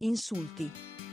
Insulti.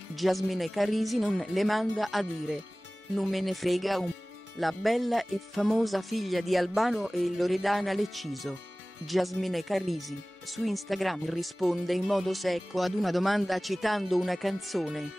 Jasmine Carisi non le manda a dire. Non me ne frega un. La bella e famosa figlia di Albano e Loredana Lecciso. Jasmine Carrisi, su Instagram risponde in modo secco ad una domanda citando una canzone.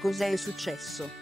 Cos'è successo?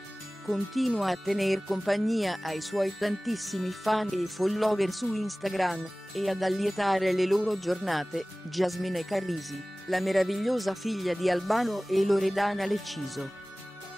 Continua a tener compagnia ai suoi tantissimi fan e follower su Instagram, e ad allietare le loro giornate, Jasmine Carrisi, la meravigliosa figlia di Albano e Loredana Lecciso.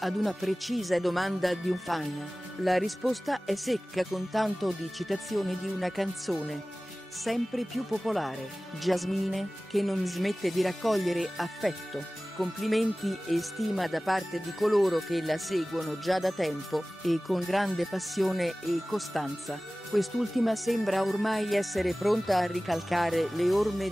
Ad una precisa domanda di un fan, la risposta è secca con tanto di citazioni di una canzone sempre più popolare, Jasmine, che non smette di raccogliere affetto, complimenti e stima da parte di coloro che la seguono già da tempo, e con grande passione e costanza. Quest'ultima sembra ormai essere pronta a ricalcare le orme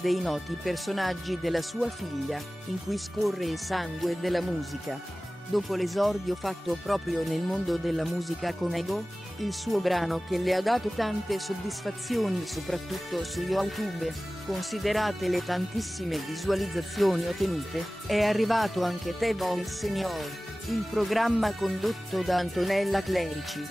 dei noti personaggi della sua figlia, in cui scorre il sangue della musica. Dopo l'esordio fatto proprio nel mondo della musica con Ego, il suo brano che le ha dato tante soddisfazioni soprattutto su YouTube, considerate le tantissime visualizzazioni ottenute, è arrivato anche The Voice Senior, il programma condotto da Antonella Clerici.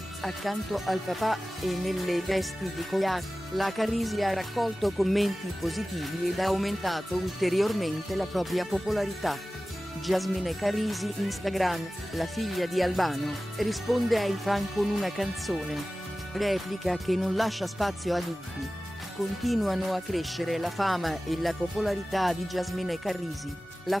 Accanto al papà, e nelle vesti di Koyak, la Carisi ha raccolto commenti positivi ed ha aumentato ulteriormente la propria popolarità. Jasmine Carisi Instagram, la figlia di Albano, risponde ai fan con una canzone. Replica che non lascia spazio a dubbi. Continuano a crescere la fama e la popolarità di Jasmine Carrisi, la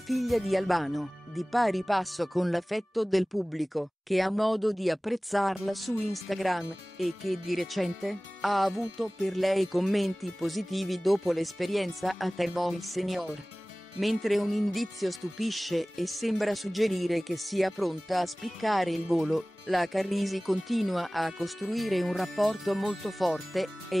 figlia di Albano, di pari passo con l'affetto del pubblico, che ha modo di apprezzarla su Instagram, e che di recente ha avuto per lei commenti positivi dopo l'esperienza a The Voice Senior mentre un indizio stupisce e sembra suggerire che sia pronta a spiccare il volo, la Carrisi continua a costruire un rapporto molto forte e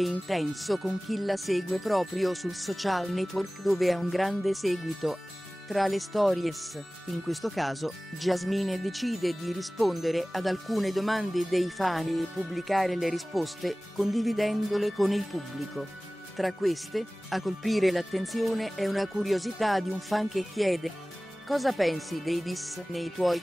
intenso con chi la segue proprio sul social network dove ha un grande seguito. Tra le stories, in questo caso, Jasmine decide di rispondere ad alcune domande dei fan e pubblicare le risposte, condividendole con il pubblico. Tra queste, a colpire l'attenzione è una curiosità di un fan che chiede Cosa pensi dei diss nei tuoi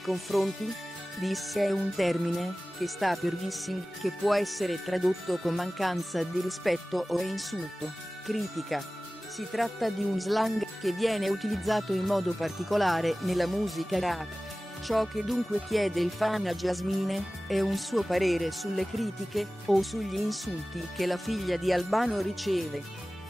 confronti? Diss è un termine, che sta per dissing, che può essere tradotto con mancanza di rispetto o insulto, critica. Si tratta di un slang che viene utilizzato in modo particolare nella musica rap Ciò che dunque chiede il fan a Jasmine, è un suo parere sulle critiche, o sugli insulti che la figlia di Albano riceve.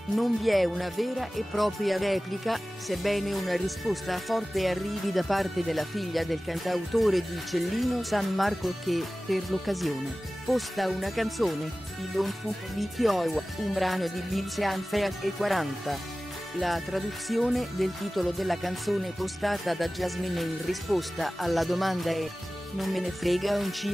Non vi è una vera e propria replica, sebbene una risposta forte arrivi da parte della figlia del cantautore di Cellino San Marco che, per l'occasione, posta una canzone, I Don't Fuck With You, un brano di Bill Sean e 40. La traduzione del titolo della canzone postata da Jasmine in risposta alla domanda è Non me ne frega un C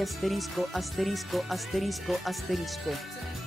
asterisco asterisco asterisco asterisco.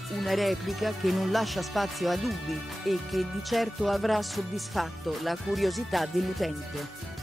Una replica che non lascia spazio a dubbi, e che di certo avrà soddisfatto la curiosità dell'utente.